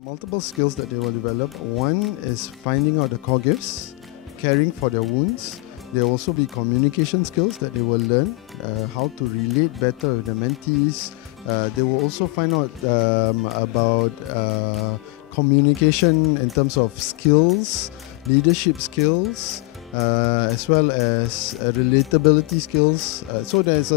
Multiple skills that they will develop. One is finding out the core gifts, caring for their wounds. There will also be communication skills that they will learn, uh, how to relate better with the mentees. Uh, they will also find out um, about uh, communication in terms of skills, leadership skills, uh, as well as uh, relatability skills. Uh, so there's a,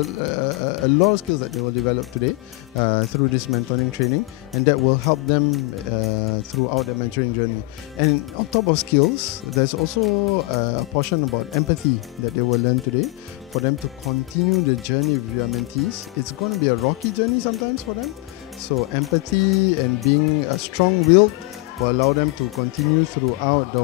a, a, lot of skills that they will develop today uh, through this mentoring training, and that will help them uh, throughout their mentoring journey. And on top of skills, there's also uh, a portion about empathy that they will learn today for them to continue the journey with their mentees. It's going to be a rocky journey sometimes for them. So empathy and being a strong-willed will allow them to continue throughout the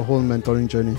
whole mentoring journey.